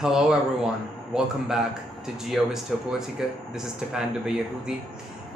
Hello everyone, welcome back to Geohistopolitica. This is Thapan Yehudi,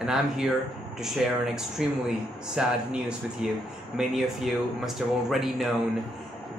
and I'm here to share an extremely sad news with you. Many of you must have already known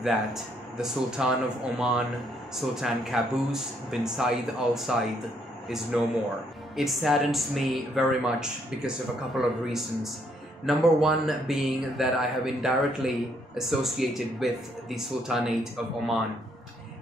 that the Sultan of Oman, Sultan Qaboos bin Said Al Said, is no more. It saddens me very much because of a couple of reasons. Number one being that I have indirectly associated with the Sultanate of Oman.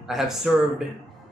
I have served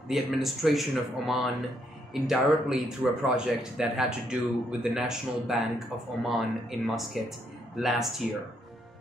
the administration of Oman indirectly through a project that had to do with the National Bank of Oman in Muscat last year.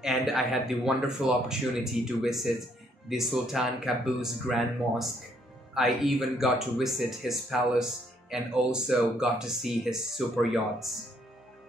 And I had the wonderful opportunity to visit the Sultan Qaboos Grand Mosque. I even got to visit his palace and also got to see his super yachts.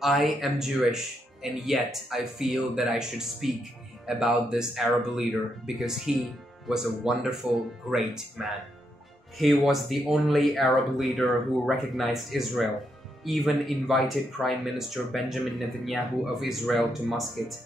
I am Jewish and yet I feel that I should speak about this Arab leader because he was a wonderful, great man. He was the only Arab leader who recognized Israel, even invited Prime Minister Benjamin Netanyahu of Israel to Muscat.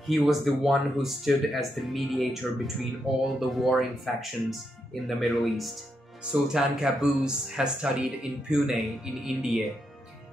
He was the one who stood as the mediator between all the warring factions in the Middle East. Sultan Qaboos has studied in Pune in India.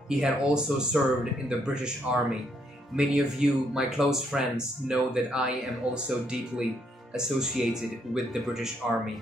He had also served in the British Army. Many of you, my close friends, know that I am also deeply associated with the British Army.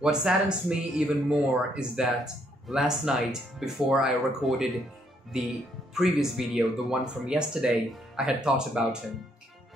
What saddens me even more is that last night, before I recorded the previous video, the one from yesterday, I had thought about him.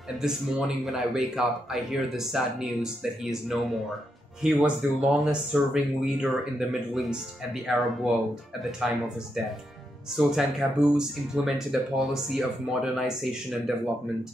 And this morning when I wake up, I hear the sad news that he is no more. He was the longest serving leader in the Middle East and the Arab world at the time of his death. Sultan Qaboos implemented a policy of modernization and development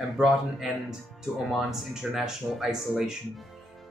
and brought an end to Oman's international isolation.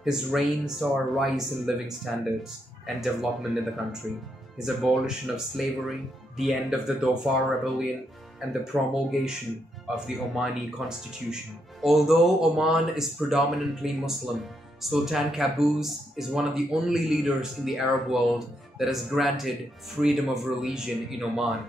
His reign saw a rise in living standards and development in the country. His abolition of slavery, the end of the Dhofar rebellion, and the promulgation of the Omani constitution. Although Oman is predominantly Muslim, Sultan Qaboos is one of the only leaders in the Arab world that has granted freedom of religion in Oman.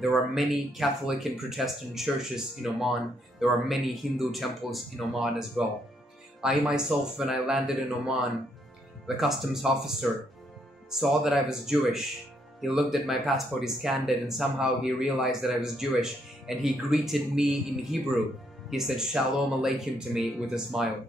There are many Catholic and Protestant churches in Oman. There are many Hindu temples in Oman as well. I myself, when I landed in Oman, the customs officer saw that I was Jewish. He looked at my passport, he scanned it, and somehow he realized that I was Jewish, and he greeted me in Hebrew. He said Shalom Aleichem to me with a smile.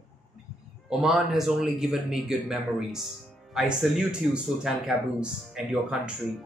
Oman has only given me good memories. I salute you, Sultan Qaboos, and your country.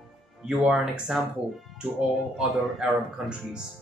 You are an example to all other Arab countries.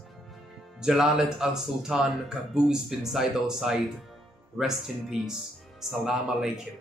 Jalalat al-Sultan Qaboos bin Zaid al-Said, rest in peace. Salam alaikum.